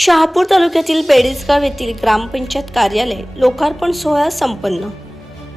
शहापूर तालुक्यातील बेडीसगाव येथील ग्रामपंचायत कार्यालय लोकार्पण सोहळा संपन्न.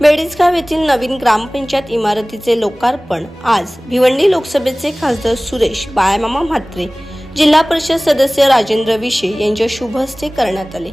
बेडीसगाव येथील नवीन ग्रामपंचायत इमारतीचे लोकार्पण आज भिवंडी लोकसभेचे खासदार सुरेश बाळामामा म्हात्रे जिल्हा परिषद सदस्य राजेंद्र विशे यांच्या शुभ हस्ते करण्यात आले.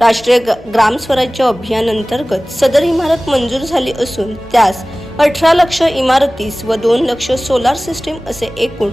राष्ट्रीय ग- ग्राम स्वराज्य अभियान अंतर्गत सदर इमारत मंजूर झाली असून त्यास अठरा लक्ष इमारतीस व दोन लक्ष सोलार सिस्टीम असे एकूण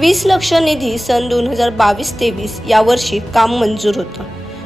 वीस लक्ष निधी सन दोन हजार बावीस तेवीस या वर्षी काम मंजूर होतं.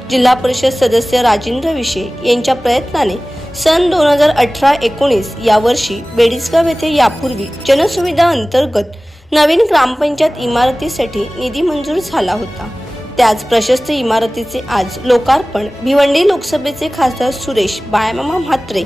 जिल्हा परिषद सदस्य राजेंद्र विशे यांच्या प्रयत्नाने सन दोन हजार अठरा एकोणीस या वर्षी बेडिसगाव येथे यापूर्वी जनसुविधा अंतर्गत नवीन ग्रामपंचायत इमारतीसाठी निधी मंजूर झाला होता. त्याच प्रशस्त इमारतीचे आज लोकार्पण भिवंडी लोकसभेचे खासदार सुरेश बाळमामा म्हात्रे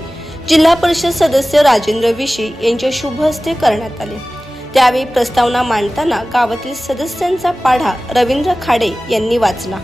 जिल्हा परिषद सदस्य राजेंद्र विशे यांच्या शुभ हस्ते करण्यात आले. त्यावेळी प्रस्तावना मांडताना गावातील सदस्यांचा पाढा रवींद्र खाडे यांनी वाचला.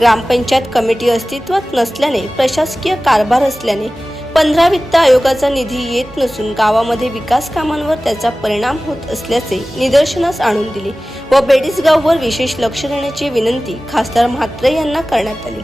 ग्रामपंचायत कमिटी अस्तित्वात नसल्याने प्रशासकीय कारभार असल्याने पंधरा वित्त आयोगाचा निधी येत नसून गावामध्ये विकास कामांवर त्याचा परिणाम होत असल्याचे निदर्शनास आणून दिले व बेडीसगाववर विशेष लक्ष देण्याची विनंती खासदार म्हात्रे यांना करण्यात आली.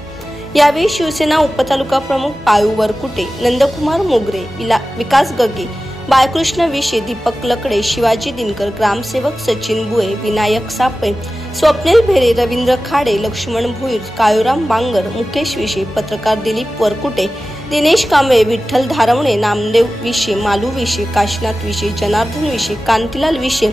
यावेळी शिवसेना उपतालुका प्रमुख पायू वरकुटे नंदकुमार मोगरे विला विकास गगे बाळकृष्ण विशे दीपक लकडे शिवाजी दिनकर ग्रामसेवक सचिन बुळे विनायक सापे स्वप्नील भेरे रवींद्र खाडे लक्ष्मण भुईर काळूराम बांगर मुकेश विशे पत्रकार दिलीप वरकुटे दिनेश कांबळे विठ्ठल धारवणे नामदेव विशे मालू विशे काशनाथ विशे जनार्दन विशे कांतीलाल विशे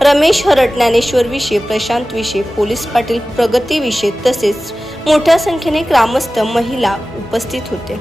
रमेश हरट ज्ञानेश्वर विशे प्रशांत विषय पोलीस पाटील प्रगती विषय तसेच मोठ्या संख्येने ग्रामस्थ महिला उपस्थित होते.